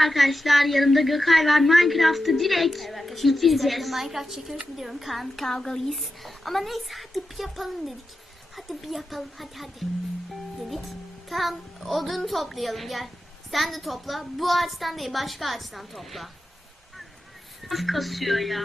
arkadaşlar. Yanımda Gökay var. Minecraft'ı direkt. Biz bitireceğiz. Minecraft çekiyoruz biliyorum. Kan kavgalıyız. Ama neyse hadi bir yapalım dedik. Hadi bir yapalım hadi hadi. Dedik. Tamam odunu toplayalım gel. Sen de topla. Bu ağaçtan değil başka ağaçtan topla. Nasıl kasıyor ya?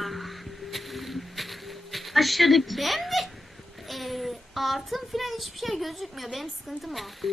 Başladık. Benim de e, artım falan hiçbir şey gözükmüyor. Benim sıkıntım o.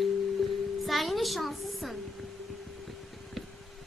Sen yine şanslısın.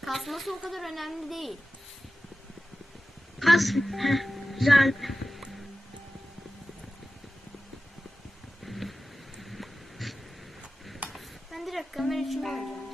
Kasması o kadar önemli değil. Kas? Heh, güzel. Ben direkt kamera için oynayacağım.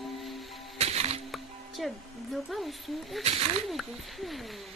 Şey, blokların üstünde hiç bile gözükmüyor ya.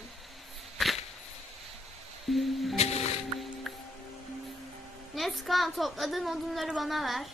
Neyse Kaan topladığın odunları bana ver.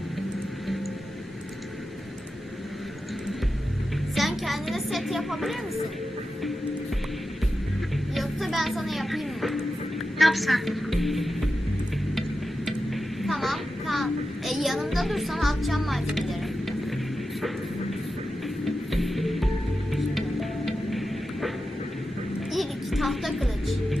Tahta kılıç.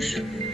Dur.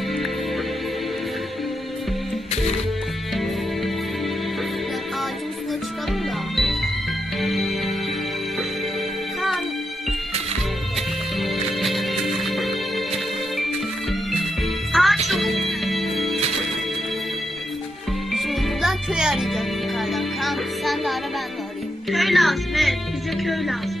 Köy lazım evet. Bize köy lazım.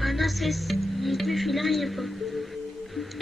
Bana ses yetme filan yapın.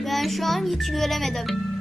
Ben şu an hiç göremedim.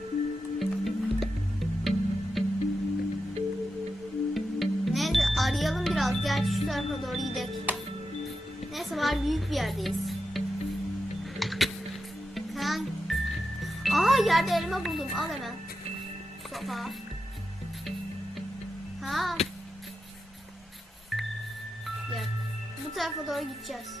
Tarafa doğru gideceğiz.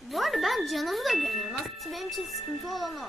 Bu arada ben canımı da görüyorum. Aslında benim için sıkıntı olan o.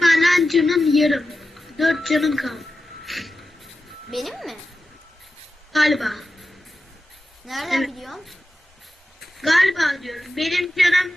Benden canın yarım. Dört canın kaldı. Benim mi? Galiba. Nereden Evet. biliyorsun? Galiba diyorum. Benim canım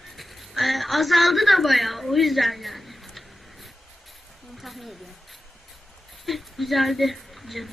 e, azaldı da bayağı. O yüzden yani. Bunu tahmin ediyorum. Güzeldi canım.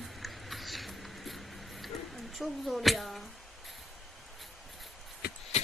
Çok zor ya.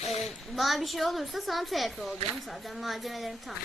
Ee, bana bir şey olursa sana TP olacağım zaten malzemelerim tamam.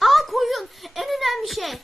Aa koyun en önemli şey.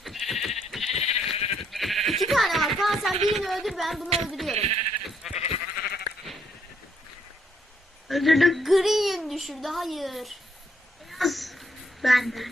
Tane var. Kaan sen birini öldür ben bunu öldürüyorum. Öldürdüm. Green düşürdü hayır. Beyaz bende.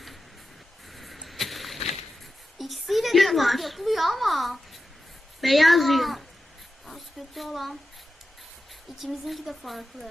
İkisiyle de yatak var. yapılıyor ama. Beyaz yün. az kötü olan. İkimizinki de farklı.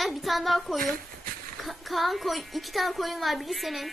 He bir tane daha koyun. Ka- Kaan koy iki tane koyun var biri senin.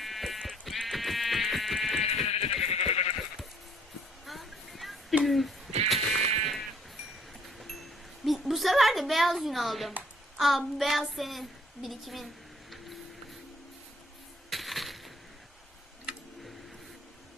Bu sefer de beyaz yün aldım. Aa bu beyaz senin birikimin.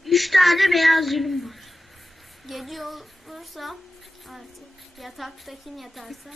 Üç tane beyaz yünüm var. Gece olursa artık yatakta kim yatarsa.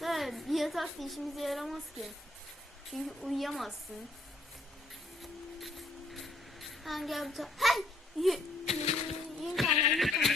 Sonra bir yatak da işimize yaramaz ki. Çünkü uyuyamazsın. Ha gel bu Hey! Yün, yün, tane, yün tane,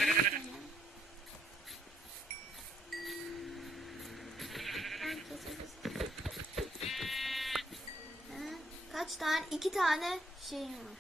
Kaç tane? İki tane şeyim var.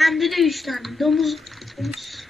Bende de üç tane. Domuz. Domuz.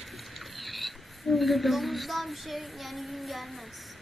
Domuzdan bir şey yani yün gelmez.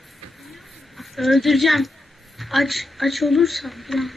Öldüreceğim. Aç aç olursam falan.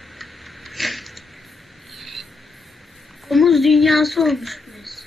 Domuz dünyası olmuş burası.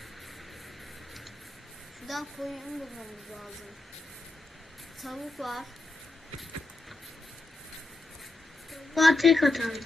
Şuradan koyun bulmamız lazım. Tavuk var. Daha tek atardım.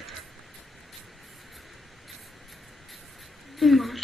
Yün var.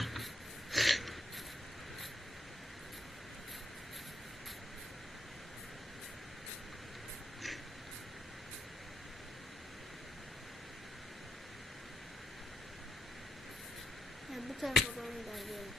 Yani bu tarafa doğru ilerleyelim.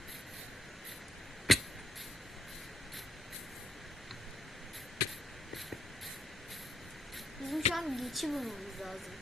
Bizim şu an geçi bulmamız lazım.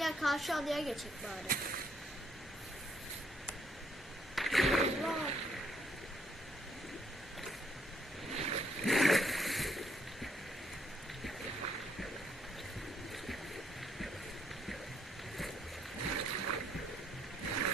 Ya karşı adaya geçecek bari. Allah.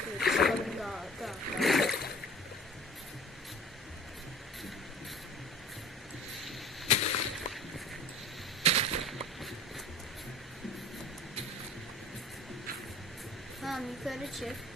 Evet, çıkalım daha, daha, daha. Tamam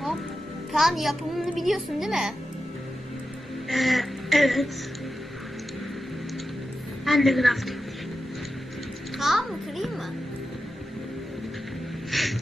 Hop. Kaan yapımını biliyorsun değil mi? Ee, evet. Ben de graftik. Kaan mı kırayım mı?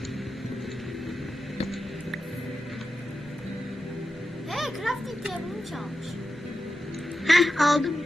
crafting table'ını çalmış. Heh aldım.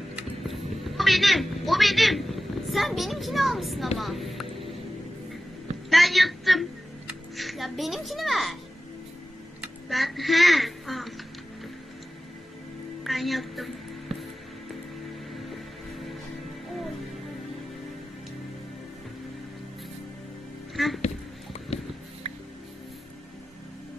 Heh.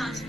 Lazım.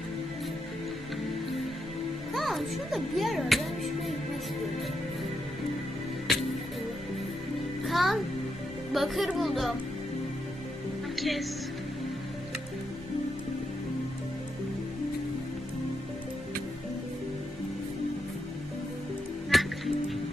Ha şurada bir yer var. Ben şuraya gitmek istiyorum. Kan bakır buldum. Kes. Ben kırıyorum.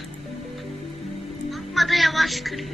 Amma da yavaş kırıyor.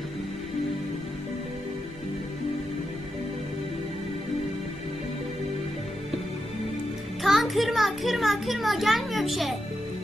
Kırma gelmiyor bir şey.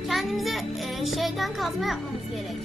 Kendimize e, şeyden kazma yapmamız gerek.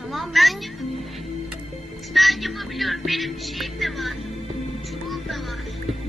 Tamam Ben ben yapabiliyorum. Benim şeyim de var. Çubuğum da var.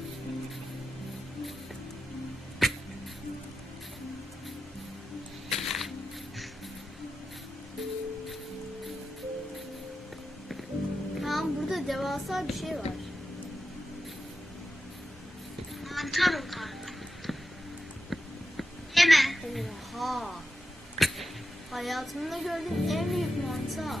Hayatımda gördüğüm en büyük mantar.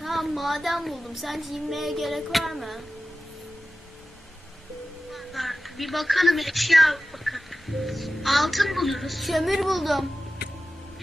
Tamam maden buldum. Sence inmeye gerek var mı? Var. Bir bakalım eşya bakalım. Altın buluruz. Kömür buldum.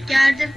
Geldim.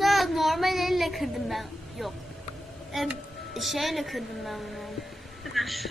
Ya normal elle kırdım ben. Yok. E, şeyle kırdım ben bunu. Ver.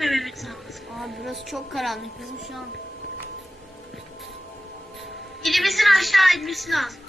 Evet lazım. Aa burası çok karanlık. Bizim şu an Birimizin aşağı inmesi lazım.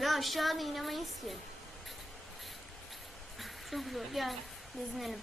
ve aşağıda inemeyiz ki. Çok zor. Gel gezinelim.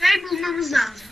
Köy bulmamız lazım.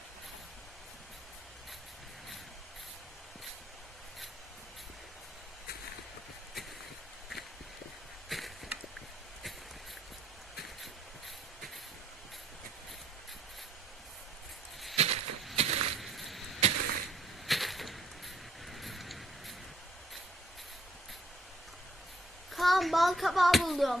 Bal kabağı buldum.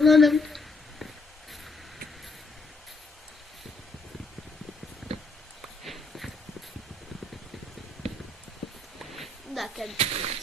Bulalım. Bir dakika.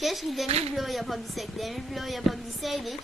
Keşke demir bloğu yapabilsek. Demir bloğu yapabilseydik.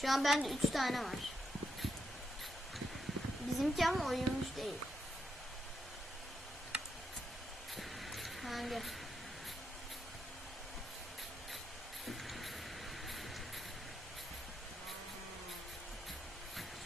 Şu an bende 3 tane var. Bizimki ama oyulmuş değil.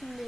Şimdi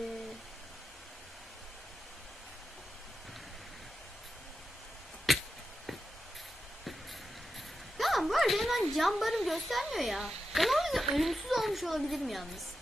Ya bu arada hemen cam barım göstermiyor ya. Ben o yüzden ölümsüz olmuş olabilirim yalnız.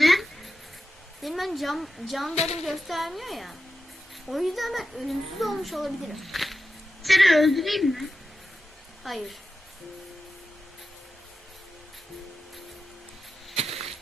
Ne? Benim ben cam, cam barım göstermiyor ya. O yüzden ben ölümsüz olmuş olabilirim. Seni öldüreyim mi? Hayır.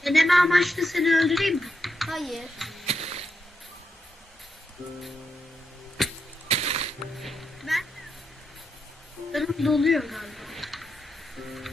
Deneme amaçlı seni öldüreyim mi? Hayır. Ben Canım doluyor galiba.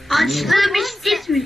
Açlığım hiç gitmiyor.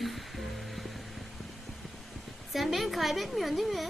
Sen beni kaybetmiyorsun değil mi?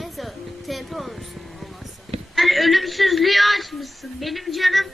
Neyse TP olursun olmazsa. Yani ölümsüzlüğü açmışsın. Benim canım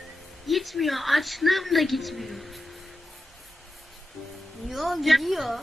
gitmiyor. Açlığım da gitmiyor. Yo gidiyor.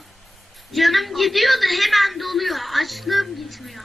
Canım gidiyor da hemen doluyor. Açlığım gitmiyor.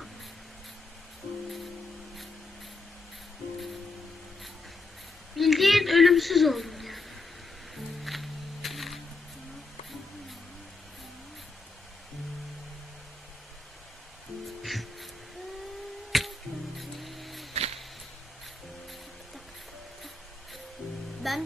Bildiğin ölümsüz oldum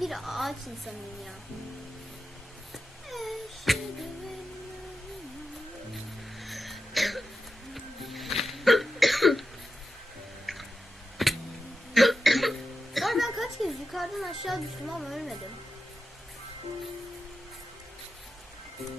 Bir ağaç insanıyım ya. Var ben kaç kez yukarıdan aşağı düştüm ama ölmedim.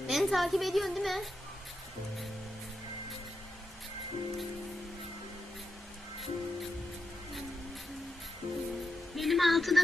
Beni takip ediyorsun değil mi?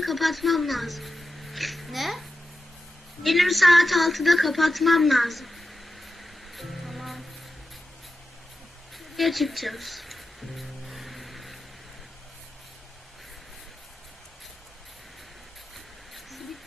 Kapatmam lazım. Ne? Benim saat altıda kapatmam lazım. Tamam. Nereye çıkacağız?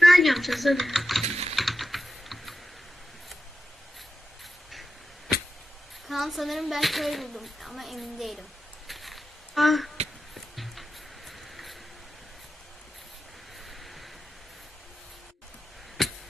Ben yapacağız hadi. Kaan sanırım ben köy buldum ama emin değilim. Ah,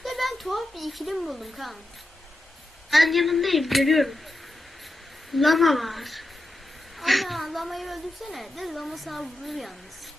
Ve bir ikilim buldum Kaan. ben yanındayım görüyorum. Lama var. Ana lamayı öldürsene. De lama sana vurur yalnız.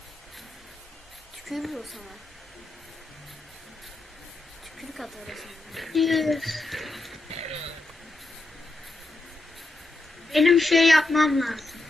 Tükürür o sana. Tükürük atar o sana. Yes. Benim şey yapmam lazım.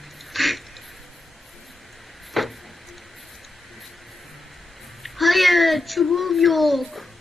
Hayır, çubuğum yok.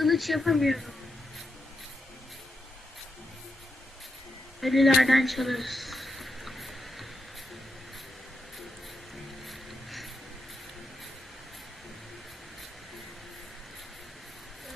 Kılıç yapamıyorum. Ölülerden çalarız.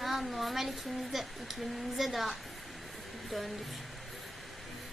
Tamam normal iklimizde, iklimimize de döndük.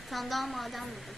Tane daha maden buldum.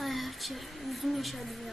Ay Hatice, yüzüm yaşardı ya.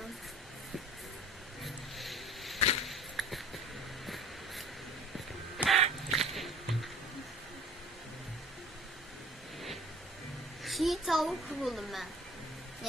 Tavuk buldum ben.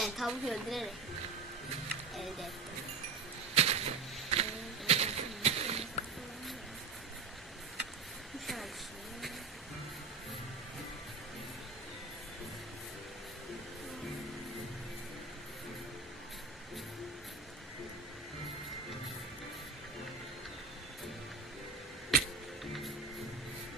Yani tavuk öldürerek elde ettim.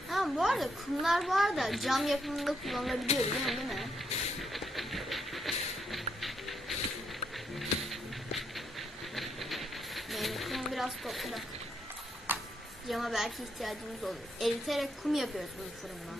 Ha bu arada kumlar var da cam yapımında kullanılabiliyor değil mi? Biraz topladık. Cama belki ihtiyacımız olur. Eriterek kum yapıyoruz bunu fırında.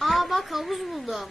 Aa bak havuz buldum.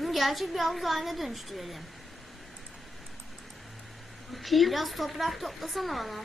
Bunu gerçek bir havuz haline dönüştürelim. Bakayım. Biraz toprak toplasana bana.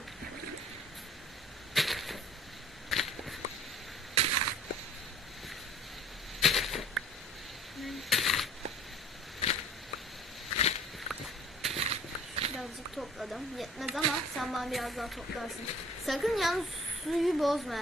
Topladım. Yetmez ama sen bana biraz daha toplarsın. Sakın yalnız suyu bozma.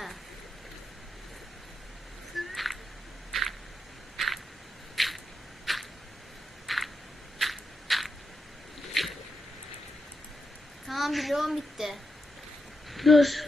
ha. bloğum bitti. Dur.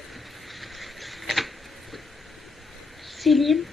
Sileyim.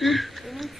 Heh. Benim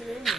bir güzelleştirelim ya.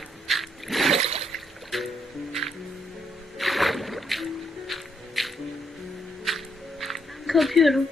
Kapıyorum.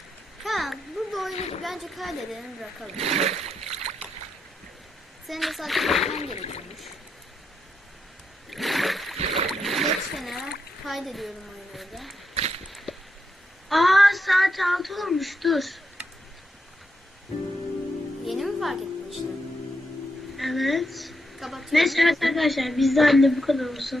Arkadaşlar bizden de bu kadar olsun.